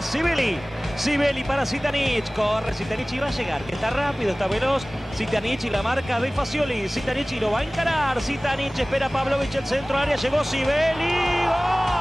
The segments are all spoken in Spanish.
Sibeli para Zitanich. Corre Zitanich y va a llegar. Que está rápido, está veloz. Zitanich y la marca de Facioli. Zitanich lo va a encarar. Zitanich espera a Pavlovich el centro área. Llegó Sibeli.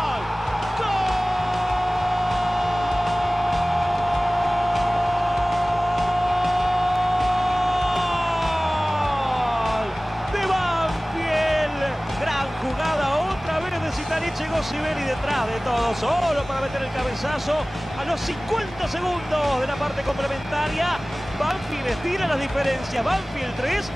Llegó Sibeli detrás de todo. Solo para meter el cabezazo a los 50 segundos de la parte complementaria. Banfield estira las diferencias. Banfield 3,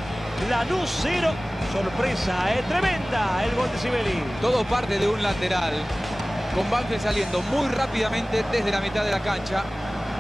Lanús 0. Sorpresa, ¿eh? tremenda el gol de Sibeli. Todo parte de un lateral. Con Banfield saliendo muy rápidamente desde la mitad de la cancha.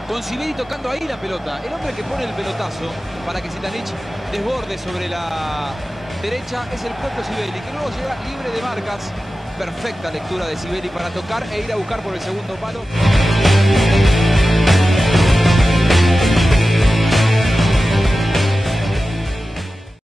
Con Sibeli tocando ahí la pelota. El hombre que pone el pelotazo para que Zitanich desborde sobre la derecha es el propio Sibeli, que luego llega libre de marcas. Perfecta lectura de Sibeli para tocar e ir a buscar por el segundo palo.